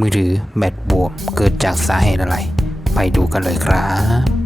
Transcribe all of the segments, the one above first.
มือถือแบตบวมเกิดจากสาเหตุอะไร ไปดูกันเลยครับ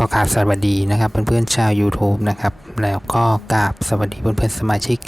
ก็กราบสวัสดีนะครับ เพื่อนๆชาว YouTube นะครับ แล้วก็กราบสวัสดีเพื่อนๆสมาชิก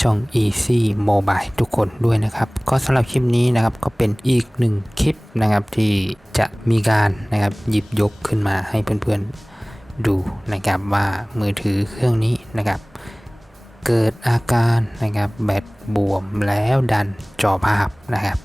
ช่อง Easy Mobile ทุกคนด้วยนะครับ ก็สำหรับคลิปนี้นะครับก็เป็นอีกหนึ่งคลิปนะครับที่จะมีการนะครับหยิบยกขึ้นมาให้เพื่อนๆดูนะครับว่ามือถือเครื่องนี้นะครับ เกิดอาการนะครับแบตบวมแล้วดันจอภาพนะครับ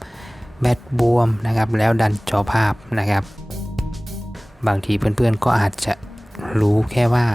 แบตบวมนะครับแล้วดันจอภาพนะครับ บางทีเพื่อนๆก็อาจจะรู้แค่ว่า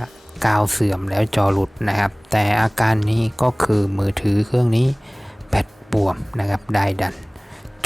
กาวเสื่อมแล้วจอหลุดนะครับ แต่อาการนี้ก็คือมือถือเครื่องนี้แบตบวมนะครับได้ดัน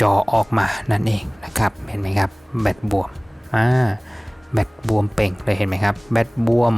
จอออกมานั่นเองนะครับเห็นไหมครับแบตบวมอ่าแบตบวมเป่งเลยเห็นไหมครับแบตบวม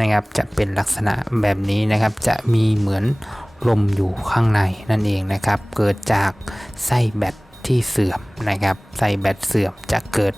นะครับจะเป็นลักษณะแบบนี้นะครับจะมีเหมือนลมอยู่ข้างในนั่นเองนะครับ เกิดจากไส้แบตที่เสื่อมนะครับไส้แบตเสื่อมจะเกิด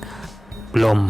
ลม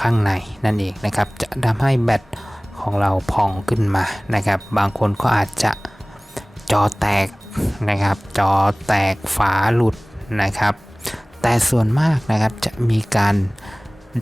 ข้างในนั่นเองนะครับ จะทำให้แบตของเราพองขึ้นมานะครับ บางคนก็อาจจะจอแตกนะครับ จอแตกฝาหลุดนะครับ แต่ส่วนมากนะครับจะมีการ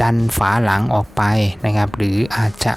ดันฝาหลังออกไปนะครับ หรืออาจจะ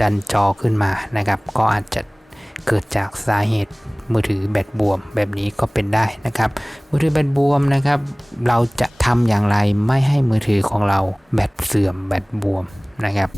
ดันจอขึ้นมานะครับ ก็อาจจะเกิดจากสาเหตุ มือถือแบตบวมแบบนี้ก็เป็นได้นะครับ มือถือแบตบวมนะครับ เราจะทำอย่างไรไม่ให้มือถือของเราแบตเสื่อมแบตบวมนะครับ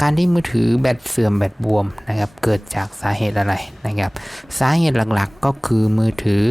การที่มือถือแบตเสื่อมแบตบวมนะครับเกิดจากสาเหตุอะไรนะครับ สาเหตุหลักๆก็คือมือถือ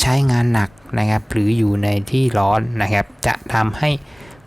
ใช้งานหนักนะครับ หรืออยู่ในที่ร้อนนะครับ จะทำให้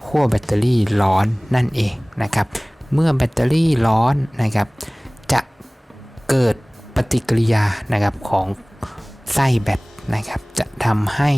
ขั้วแบตเตอรี่ร้อนนั่นเองนะครับ เมื่อแบตเตอรี่ร้อนนะครับ จะเกิด ปฏิกิริยานะครับของไส้แบตนะครับ จะทำให้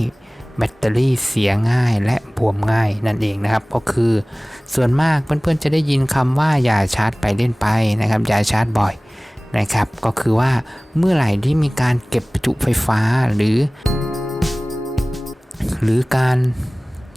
แบตเตอรี่เสียง่ายและบวมง่ายนั่นเองนะครับ ก็คือส่วนมากเพื่อนๆจะได้ยินคำว่าอย่าชาร์จไปเล่นไปนะครับอย่าชาร์จบ่อยนะครับ ก็คือว่าเมื่อไหร่ที่มีการเก็บประจุไฟฟ้าหรือ หรือการ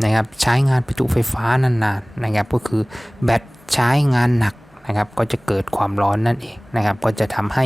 นะครับใช้งานประจุไฟฟ้านานๆนะครับ ก็คือแบตใช้งานหนัก นะครับ ก็จะเกิดความร้อนนั่นเองนะครับ ก็จะทำให้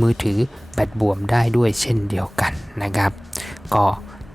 มือถือแบตบวมได้ด้วยเช่นเดียวกันนะครับ ก็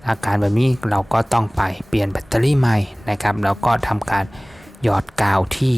อาการแบบนี้เราก็ต้องไปเปลี่ยนแบตเตอรี่ใหม่นะครับ แล้วก็ทำการหยอดกาวที่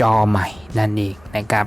จอใหม่นั่นเองนะครับ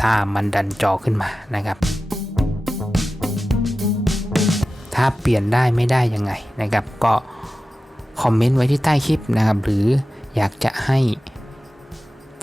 ถ้ามันดันจอขึ้นมานะครับ ถ้าเปลี่ยนได้ไม่ได้ยังไงนะครับ ก็คอมเมนต์ไว้ที่ใต้คลิปนะครับ หรืออยากจะให้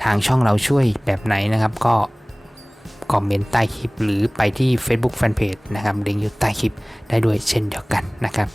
างช่องเราช่วยแบบไหนนะครับ ก็คอมเมนต์ใต้คลิป หรือไปที่ Facebook Fanpage นะครับลิงก์อยู่ใต้คลิปได้ด้วยเช่นเดียวกันนะครับ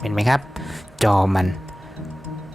เห็นไหมครับ จอมัน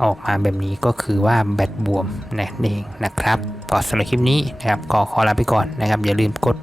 ออกมาแบบนี้ก็คือว่าแบตบวมนั่นเองนะครับก็สำหรับคลิปนี้นะครับก็ขอลาไปก่อนนะครับ อย่าลืมกด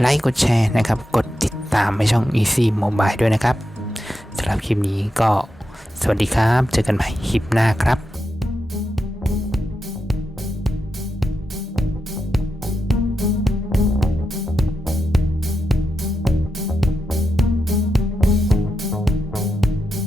ไลค์กดแชร์นะครับ กดติดตามให้ช่อง Easy Mobile ด้วยนะครับสำหรับคลิปนี้ก็สวัสดีครับ เจอกันใหม่คลิปหน้าครับ